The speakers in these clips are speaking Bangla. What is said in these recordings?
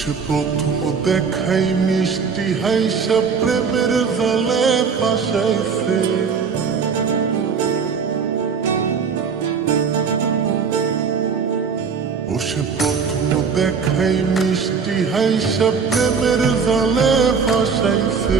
সে প্রথম দেখাই মিষ্টি হাইসা প্রেমের জালে ফাঁসাইছে। ও সে প্রথম দেখাই মিষ্টি হাইসা প্রেমের জালে ফাঁসাইছে।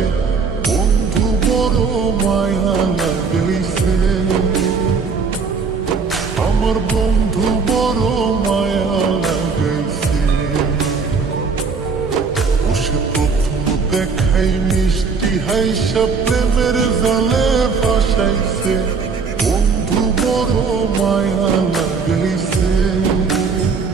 দেখাই মিষ্টি হাইসা প্রেমের জলে ফাঁসাইছে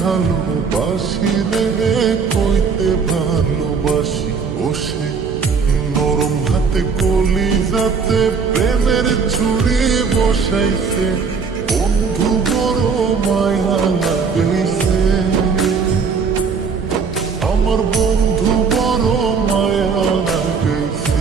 ভালোবাসি রে কইতে ভালোবাসি বসে। নরম হাতে কলি যাতে প্রেমের ছুরি বসাইছে। বন্ধু বড় মায়া লাগাইছে আমার বন্ধু বড় মায়া লাগাইছে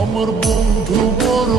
আমার বন্ধু বড়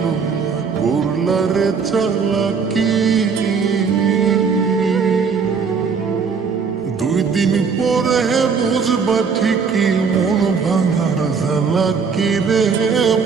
মনটা করলা রে চালাকি। দুই দিন পরে বুঝবা ঠিকই, মন ভাঙার জ্বালাকি রে,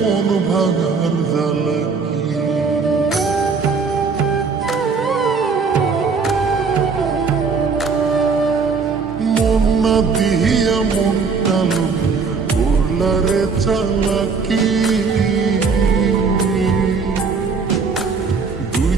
মন ভাঙার জ্বালাকি। মন না দিয়া মনটা লইয়া করলা রে চালাকি।